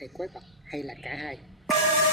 hay quái vật, hay là cả hai.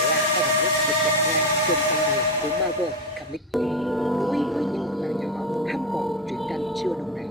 Là ông ấy được đặt ra trên con đường của Marvel Comics. Đối với những bạn nhỏ, hâm mộ truyện tranh siêu đồng này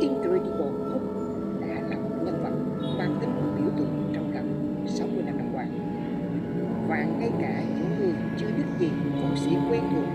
Incredible Hulk đã là một nhân vật mang tính biểu tượng trong gần 60 năm năm qua. Và ngay cả những người chưa biết gì cũng sĩ quen thuộc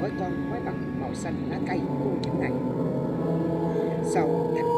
với con quái vật màu xanh lá cây của những này sau thành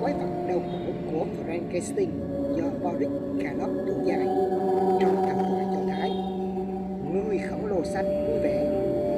quái vật đầu cổ của Frankenstein do Boris Karloff thủ giải, trong thần thoại cho Thái người khổng lồ xanh vui vẻ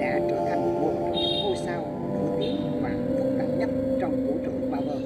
đã trở thành một trong những ngôi sao nổi tiếng và phức tạp nhất trong vũ trụ Marvel.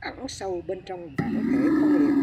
Ẩn sâu bên trong bản thể con liền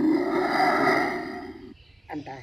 anh ta,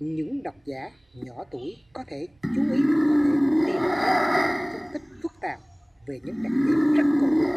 những độc giả nhỏ tuổi có thể chú ý, có thể tìm thấy phân tích phức tạp về những đặc điểm rất con người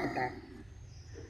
anh ta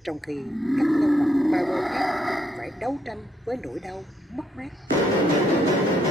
trong khi các nhân vật Marvel khác phải đấu tranh với nỗi đau mất mát.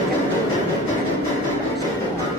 Chẳng hạn sinh hoạt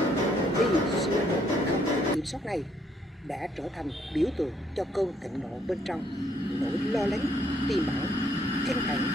thì siêu không kiểm soát này đã trở thành biểu tượng cho cơn thịnh nộ bên trong. Nỗi lo lắng tiềm ẩn căng thẳng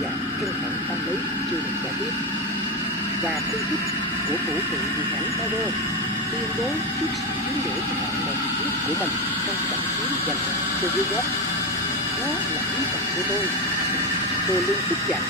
và căng thẳng tâm lý chưa được giải quyết. Và phân tích của vũ trụ điện ảnh Marvel tuyên bố trước sự chiến đuổi ngọn một của mình trong trận chiến dành cho New York đó là ý tưởng của tôi. Tôi luôn thức dậy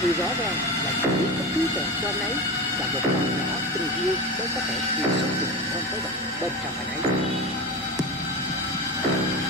vì rõ ràng là chỉ có trí tuệ cho anh ấy và một phần nhỏ tình yêu mới có thể kiểm soát được con cái vật bên trong anh ấy.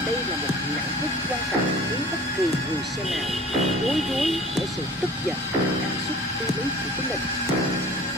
Đây là một nhận thức quan trọng với bất kỳ người xem nào bối rối bởi sự tức giận, cảm xúc tư lý của chính mình.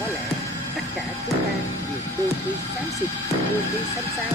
Có lẽ tất cả chúng ta đều đôi khi xám xịt, đôi khi xanh xao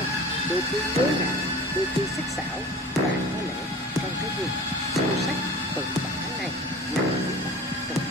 đôi khi nhớ nặng đôi khi sắc sảo cái gì sâu sắc từng bản án này là bí mật trong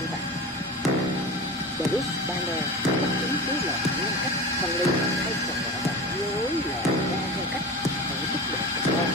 Bruce Banner đã ý với loại nhân cách phân ly hay còn gọi là giới là đa nhân cách ở mức độ cực đoan.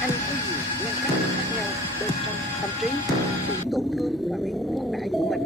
Anh có nhiều nhân cách khác nhau bên trong tâm trí, bị tổn thương và bị quốc đại của mình.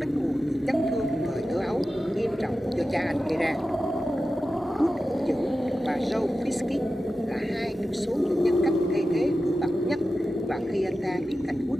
Bắt nguồn bị chấn thương bởi thơ ấu nghiêm trọng do cha anh gây ra. Wood giữ và Joe Fiske là hai trong số những nhân cách thay thế nổi bật nhất và khi anh ta biến thành Wood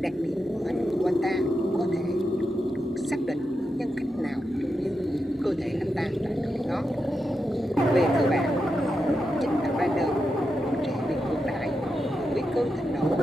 đặc điểm của anh của ta có thể xác định nhân cách nào trong cơ thể anh ta đã được nó. Về cơ bản chính là đời, trẻ bị ngược đãi với cơ thịnh nộ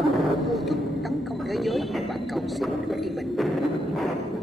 vô thức tấn công thế giới và cầu xin được yên bình.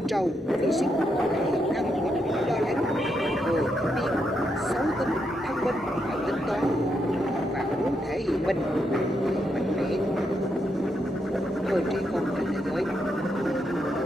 Trầu xích hiện thân lo lắng người thông điên xấu tính thông minh và tính toán và muốn thể hiện mình là người mạnh mẽ thời tri con trên thế giới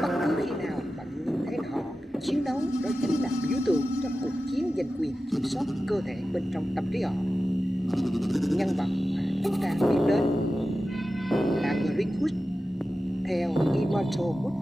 bất cứ khi nào bạn nhìn thấy họ chiến đấu đó chính là biểu tượng cho cuộc chiến giành quyền kiểm soát cơ thể bên trong tâm trí họ. Nhân vật mà chúng ta biết đến là Green Hood theo Immortal Wood,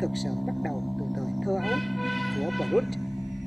thực sự bắt đầu từ thời thơ ấu của Brut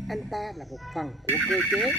anh ta là một phần của cơ chế.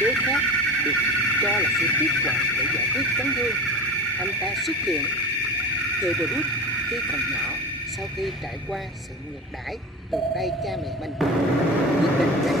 Đối khác được cho là sự tiếp quản để giải quyết chấn thương. Anh ta xuất hiện từ Brut khi còn nhỏ sau khi trải qua sự ngược đãi từ tay cha mẹ mình, quyết định rằng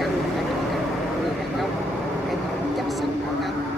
cần phải trở thành người đàn ông hay còn chăm sóc bản thân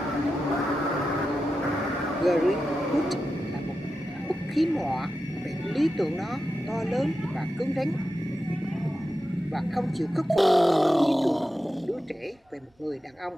Green là một bức khí họa về lý tưởng nó to lớn và cứng rắn và không chịu khắc phục lý tưởng một đứa trẻ về một người đàn ông.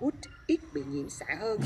Hood ít bị nhiễm xạ hơn.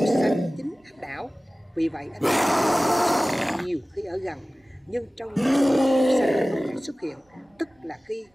Và xanh chính áp đảo. Vì vậy, anh ta nhiều khi ở gần. Nhưng trong những trường xanh không thể xuất hiện, tức là khi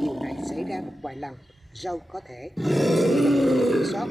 điều này xảy ra một vài lần rau có thể kiểm soát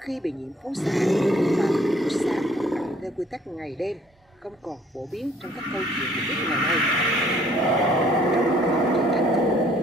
khi bị nhiễm phóng xạ, và phóng xạ theo quy tắc ngày đêm, không còn phổ biến trong các câu chuyện của biết ngày nay. Trong một chiến tranh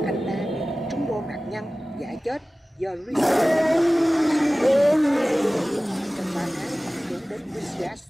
anh ta bị bom hạt nhân, giả chết do Richard trong ba tháng dẫn đến Richard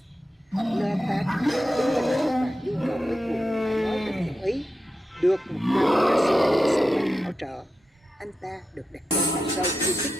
nơi anh ta đứng lên và nhu cầu với cuộc nói tình thiện ý được một người hỗ trợ. Anh ta được đặt tên là Joe Physics.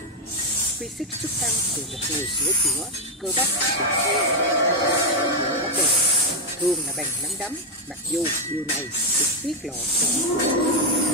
Physics xuất thân từ một người sửa chữa cơ bắp. được thuê thường là bằng nắm đấm mặc dù điều này được tiết lộ trong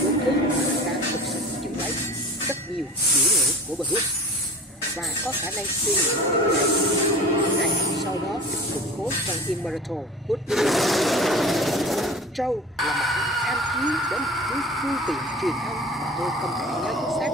vốn thứ mà ta thực sự chịu lấy rất nhiều dữ liệu của Bruce và có khả năng suy nghĩ những này sau đó củng cố trong Immortal Good Trâu là một tham chiếu đến những phương tiện truyền thông mà tôi không thể nhớ chính xác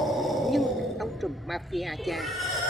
nhưng ông trùm mafia cha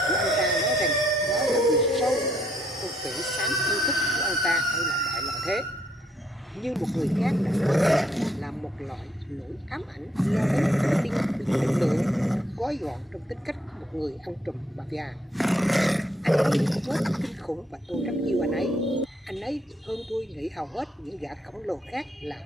của anh ta nói rằng đó là người sâu một vẻ sáng yêu thích của anh ta ở lại đại loại thế như một người khác đã nói là một loại nỗi ám ảnh. Do lắng thông tin bị định lượng gói gọn trong tính cách một người ăn trùm mafia anh ấy rất kinh khủng và tôi rất yêu anh ấy. Anh ấy hơn tôi nghĩ hầu hết những gã khổng lồ khác là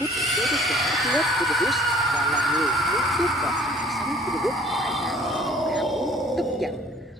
hút đối với sự ác nhất của The Bruce và là người muốn tiếp vào cuộc sống của The Bruce phải ra ham muốn tức giận,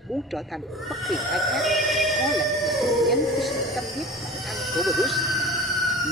muốn trở thành bất kỳ ai khác. Có lẽ là nhánh của sự tâm huyết bản thân của The Bruce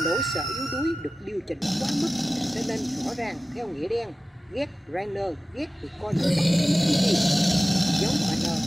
nỗi sợ yếu đuối được điều chỉnh quá mức trở nên rõ ràng theo nghĩa đen, ghét Rainer, ghét bị coi là gì. Giống Rainer,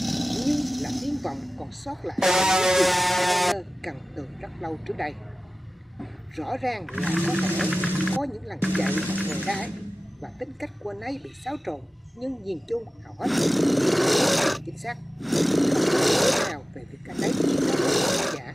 nhưng là tiếng vọng còn sót lại. Rainer cần từ rất lâu trước đây. Rõ ràng là có thể có những lần chạy hoặc ngồi đái và tính cách của anh ấy bị xáo trộn, nhưng nhìn chung, hầu hết chính xác. Không có nào về việc anh ấy là giả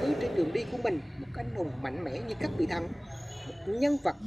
thứ trên đường đi của mình một anh hùng mạnh mẽ như các vị thần một nhân vật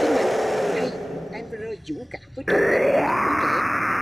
chính mình hay emperor dũng cảm với nhiệm của trẻ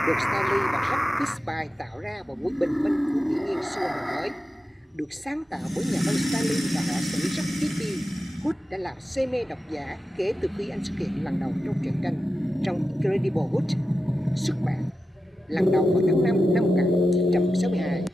được Stanley và Jack Fishby tạo ra vào buổi bình minh của kỷ nguyên xưa mùa mới. Được sáng tạo bởi nhà văn Stanley và họa sĩ Jack Fishby Hood đã làm say mê độc giả kể từ khi anh xuất hiện lần đầu trong truyện tranh trong Incredible Hood xuất bản lần đầu vào tháng 5 năm 1962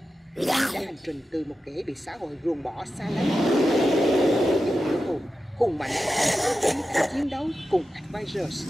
đã hành trình từ một kẻ bị xã hội ruồng bỏ xa lánh. Những nghĩa hùng hùng mạnh ý đã chiến đấu cùng Advisors.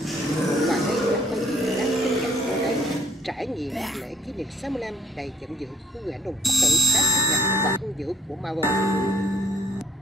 Và đây là câu chuyện đáng kinh ngạc của đây trải nghiệm lễ kỷ niệm 65 đầy giận dữ của người anh hùng bất tử ngạc và hung dữ của Marvel.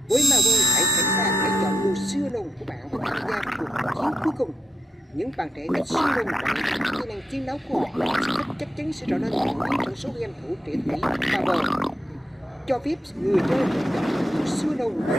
Với Marvel hãy sẵn sàng để chọn Luciano của bạn và tham gia cuộc chiến cuối cùng những bạn trẻ rất siêu lùng và kỹ năng chiến đấu của họ chắc, chắc chắn sẽ trở nên nổi trong số game thủ trẻ tuổi bờ, cho phép người chơi lựa chọn những siêu lùng và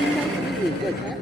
chiến đấu với người chơi khác.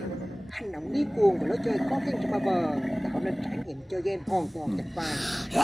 Hành động điên cuồng và lối chơi khó khăn cho Marvel tạo nên trải nghiệm chơi game hoàn toàn chặt vai chiến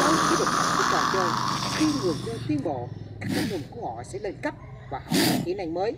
đấu chỉ được học của trò chơi. Khi người chơi tiến bộ các anh hùng của họ sẽ lên cấp và học kỹ năng mới.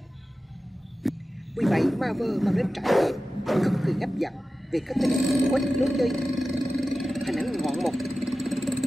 Vì vậy Marvel mang đến trải nghiệm cực kỳ hấp dẫn vì các tính quét lối chơi. Hình ảnh ngoạn mục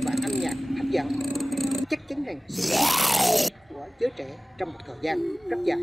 và âm nhạc hấp dẫn chắc chắn rằng sẽ của giới trẻ trong một thời gian rất dài.